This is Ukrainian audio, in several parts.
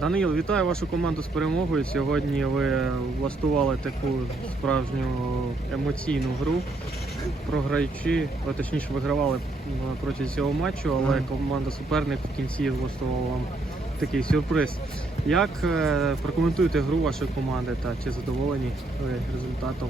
Даниїл, вітаю вашу команду з перемогою. Сьогодні ви влаштували таку справжню емоційну гру, програючи, а точніше вигравали протягом цього матчу, але команда суперник в кінці влаштувала вам такий сюрприз. Як е, прокоментуєте гру вашої команди та чи задоволені ви результатом?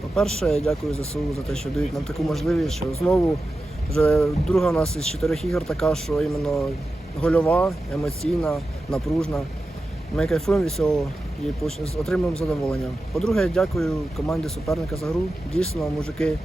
По-перше, я дякую ЗСУ за те, що дають нам таку можливість, що знову вже друга у нас із чотирьох ігор така, що іменно гольова, емоційна, напружна. Ми кайфуємо від цього і отримуємо задоволення. По-друге, дякую команді суперника за гру. Дійсно, мужики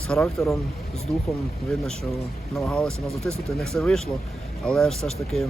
з характером, з духом. Видно, що намагалися нас затиснути. Не все вийшло, але все ж таки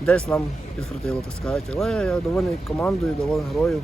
десь нам підфартило, так сказати. Але я довольний командою, довольний грою.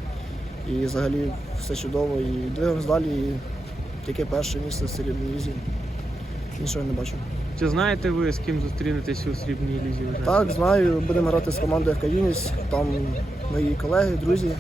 І взагалі все чудово. І двигаємось далі. І тільки перше місце в середній лізі. Іншого не бачу. Чи знаєте ви, з ким зустрінетесь у срібній лізі? вже? Так, знаю, будемо грати з командою ФК Юніс, Там мої колеги, друзі.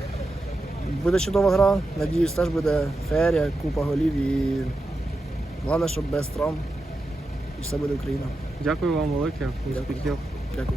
Буде чудова гра. Надіюсь, теж буде феєрія, купа голів і головне, щоб без травм. І все буде Україна. Дякую вам велике. Успіхів. Дякую.